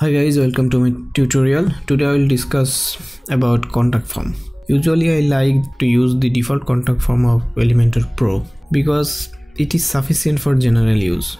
Hi guys, welcome to my tutorial. Today I will discuss about contact form. Usually I like to use the default contact form of Elementor Pro because it is sufficient for general use.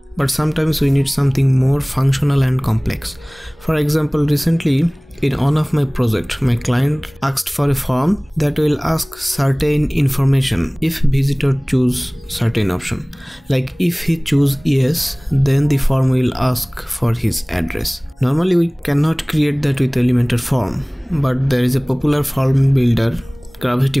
But sometimes we need something more functional and complex. For example, recently in one of my project my client asked for a form that will ask certain information. If visitor choose certain option like if he choose yes then the form will ask for his address. Normally we cannot create that with elementor form but there is a popular form builder gravity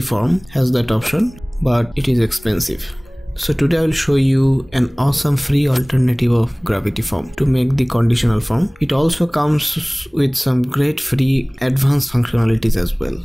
form has that option but it is expensive so today I will show you an awesome free alternative of gravity form to make the conditional form. It also comes with some great free advanced functionalities as well.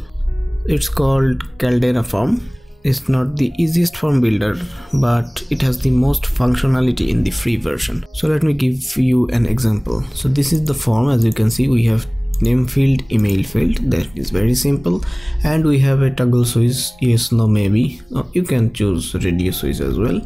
It's called Caldera form. It's not the easiest form builder but it has the most functionality in the free version. So let me give you an example. So this is the form as you can see we have name field email field. That is very simple. And we have a toggle switch. Yes no maybe. You can choose radio switch as well.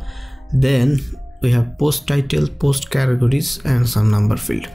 Then we have post title post categories and some number field.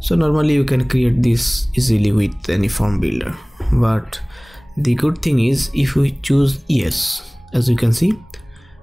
So normally you can create this easily with any form builder. But the good thing is if we choose yes as you can see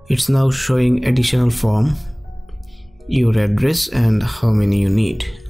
it's now showing additional form your address and how many you need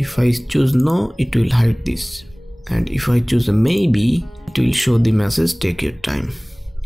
if I choose no it will hide this. And if I choose maybe it will show the message take your time.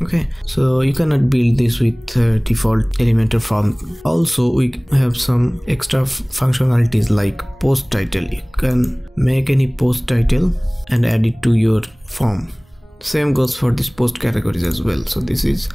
Okay? So you cannot build this with uh, default elementor form. Also we have some extra functionalities like post title. You can make any post title and add it to your form. Same goes for this post categories as well. So this is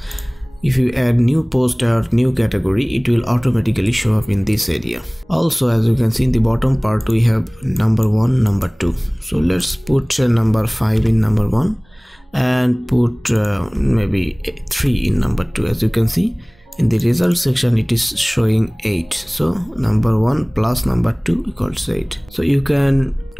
if you add new post or new category it will automatically show up in this area. Also as you can see in the bottom part we have number one number two. So let's put uh, number five in number one and put uh, maybe three in number two. As you can see in the result section it is showing 8 so number 1 plus number 2 equals 8 so you can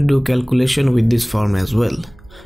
do calculation with this form as well.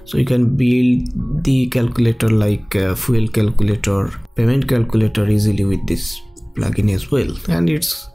So you can build the calculator like uh, fuel calculator payment calculator easily with this plugin as well and it's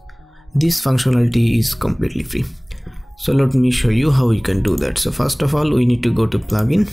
this functionality is completely free. So let me show you how you can do that. So first of all we need to go to plugin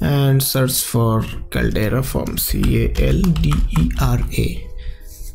and search for caldera form c-a-l-d-e-r-a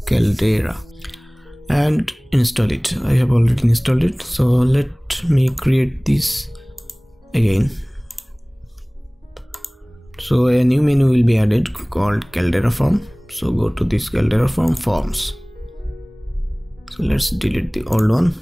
caldera and install it. I have already installed it. So let me create this again so a new menu will be added called caldera form so go to this caldera form forms. So let's delete the old one.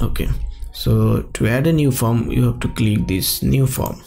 Okay. So to add a new form you have to click this new form.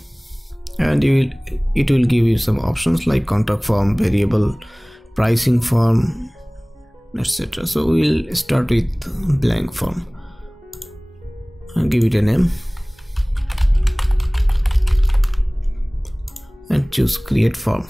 And will it will give you some options like contact form variable pricing form etc so we'll start with blank form. And give it a name and choose create form.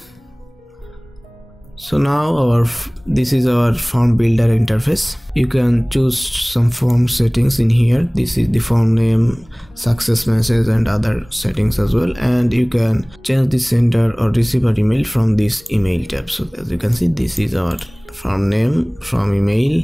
So now our this is our form builder interface. You can choose some form settings in here. This is the form name success message and other settings as well. And you can change the sender or receiver email from this email tab. So as you can see this is our form name from email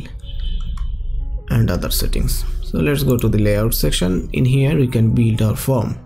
and other settings. So let's go to the layout section. In here we can build our form.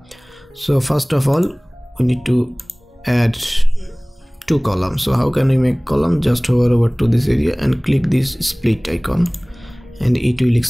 So first of all we need to add two columns. So how can we make column? Just hover over to this area and click this split icon. And it will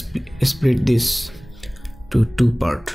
split this to two part.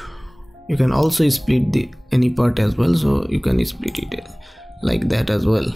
You can also split the any part as well. So you can split it like that as well.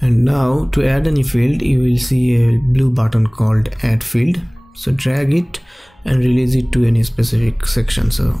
And now to add any field you will see a blue button called add field. So drag it and release it to any specific section. So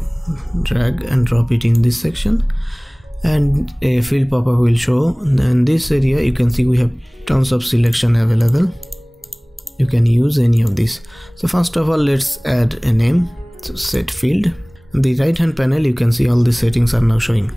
drag and drop it in this section. And a field pop-up will show. In this area you can see we have tons of selection available. You can use any of these. So first of all let's add a name. So set field. In the right hand panel you can see all the settings are now showing.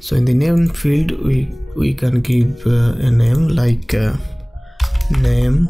So in the name field we we can give uh, a name like uh, name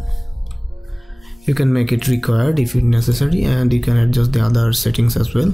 you can make it required if necessary and you can adjust the other settings as well.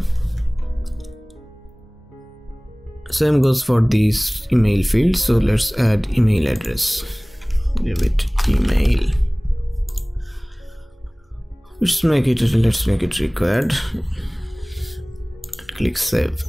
Same goes for this email field so let's add email address. Give it email. Let's make it let's make it required. Click save.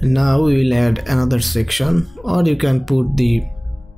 Now we will add another section or you can put the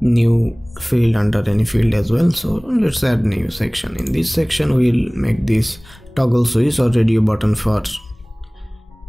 new field under any field as well. So let's add new section. In this section we'll make this toggle switch or radio button for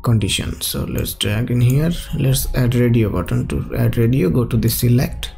condition. So let's drag in here. Let's add radio button to add radio. Go to the select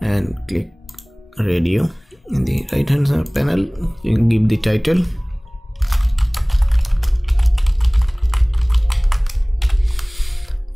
and click radio. In the right hand panel you give the title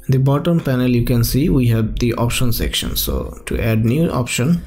the bottom panel you can see we have the option section. So to add new option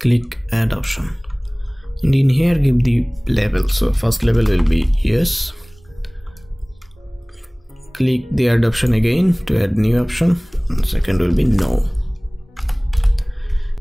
click add option. And in here give the label. So first label will be yes. Click the add option again to add new option. And second will be no.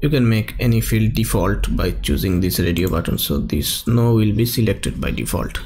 You can make any field default by choosing this radio button. So this no will be selected by default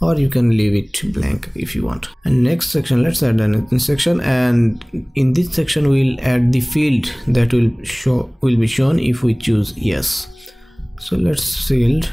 or you can leave it blank if you want. And next section let's add another section. And in this section we'll add the field that will show will be shown if we choose yes. So let's field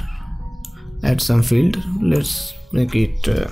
add some field. Let's make it uh,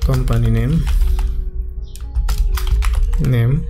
company name. Name.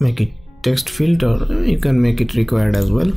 Make it text field or you can make it required as well.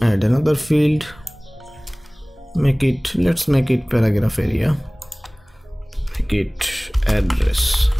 Add another field make it let's make it paragraph area. Make it address.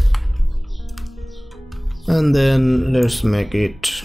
And then let's make it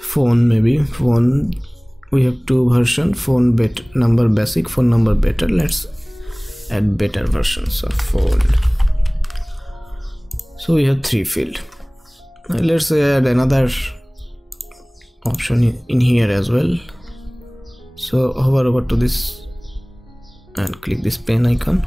phone maybe. Phone we have two version. Phone bet number basic phone number better. Let's add better versions of phone. So we have three field. Let's add another option in here as well. So hover over to this and click this pen icon.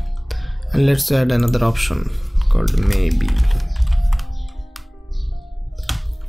And let's add another option called maybe.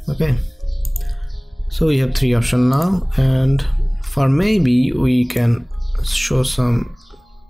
Okay. So we have three option now. And for maybe we can show some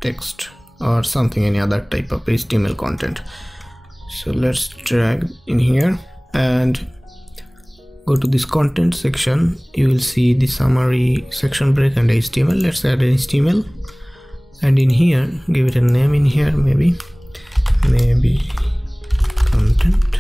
text or something any other type of html content. So let's drag in here. And go to this content section. You will see the summary section break and html let's add an html and in here give it a name in here maybe. Maybe content.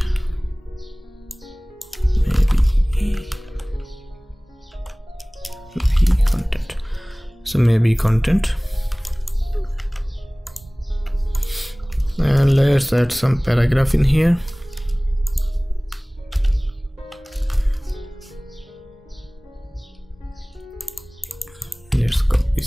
Maybe maybe content. So maybe content. And let's add some paragraph in here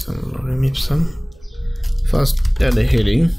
some remove some first add a heading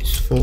is 4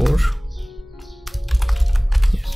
yes.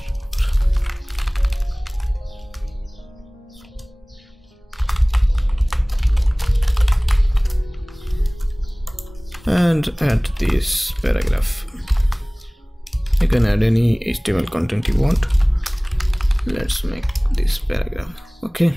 And add this paragraph. You can add any html content you want. Let's make this paragraph. Okay.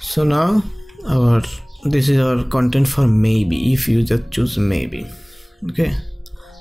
So now our this is our content for maybe if you just choose maybe. Okay.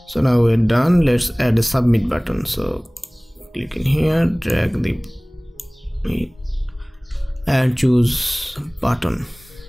So now we're done. Let's add a submit button. So click in here drag the and choose button.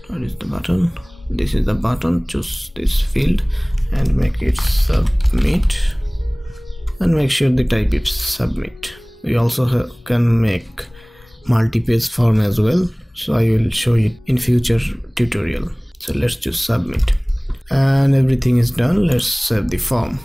What is the button? This is the button. Choose this field and make it submit. And make sure the type is submit. We also can make multi-page form as well. So i will show it in future tutorial. So let's just submit. And everything is done. Let's save the form.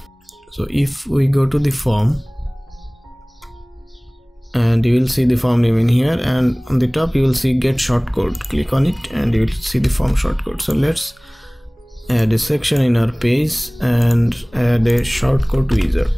So if we go to the form and you will see the form name in here. And on the top you will see get shortcode click on it and you will see the form shortcode so let's add a section in our page and add a shortcode wizard.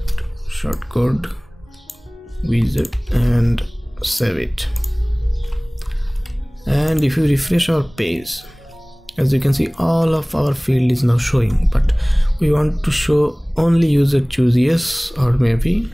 Shortcode wizard and save it and if you refresh our page as you can see all of our field is now showing but we want to show only user choose yes or maybe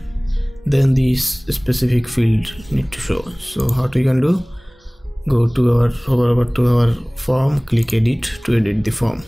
then this specific field need to show. So how we can do? Go to our hover over to our form click edit to edit the form.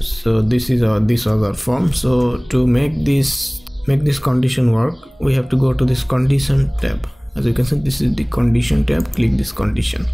So this is our this was our form. So to make this make this condition work we have to go to this condition tab as you can see this is the condition tab. Click this condition.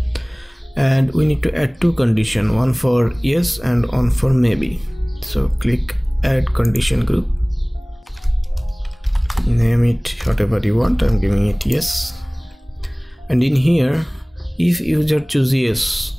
And we need to add two condition one for yes and one for maybe. So click add condition group. Name it whatever you want. I'm giving it yes. And in here if user choose yes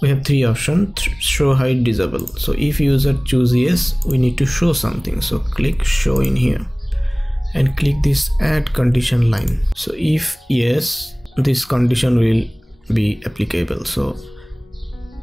we have three options show hide disable. So if user choose yes we need to show something. So click show in here and click this add condition line. So if yes this condition will be applicable. So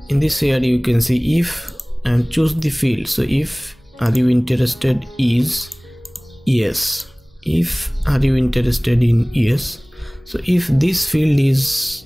in this area you can see if and choose the field. So if are you interested is yes. If are you interested in yes. So if this field is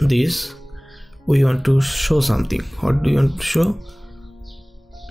this we want to show something. What do you want to show?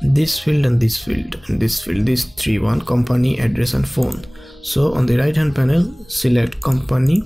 This field and this field and this field. This three one company address and phone so on the right hand panel select company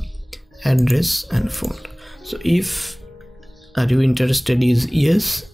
address and phone. So if are you interested is yes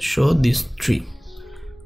show these three.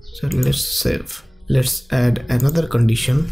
So let's save. Let's add another condition.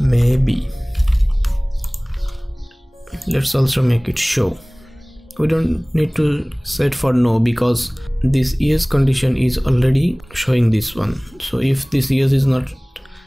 Maybe. Let's also make it show. We don't need to set for no because this yes condition is already showing this one. So if this yes is not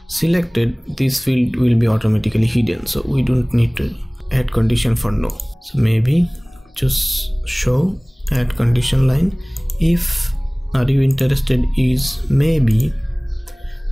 selected this field will be automatically hidden. So we don't need to add condition for no. So maybe just show add condition line. If are you interested is maybe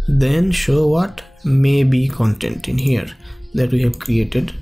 then show what maybe content in here that we have created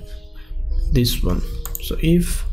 this one. So if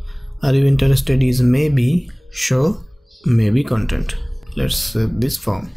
are you interested is maybe show maybe content. Let's save this form.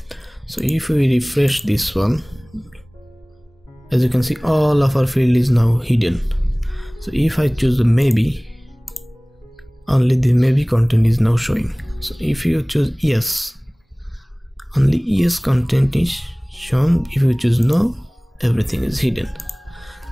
So if we refresh this one as you can see all of our field is now hidden. So if i choose the maybe only the maybe content is now showing. So if you choose yes only yes content is shown. If you choose no everything is hidden.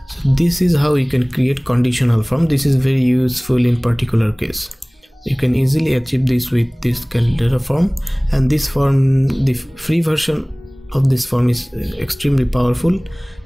So this is how you can create conditional form. This is very useful in particular case. You can easily achieve this with this caldera form. And this form the free version of this form is uh, extremely powerful.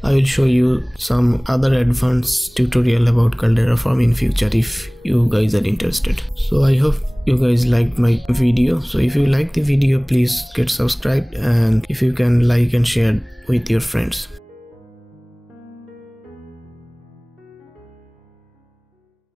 I will show you some other advanced tutorial about caldera form in future if you guys are interested. So i hope you guys liked my video. So if you like the video please get subscribed and if you can like and share with your friends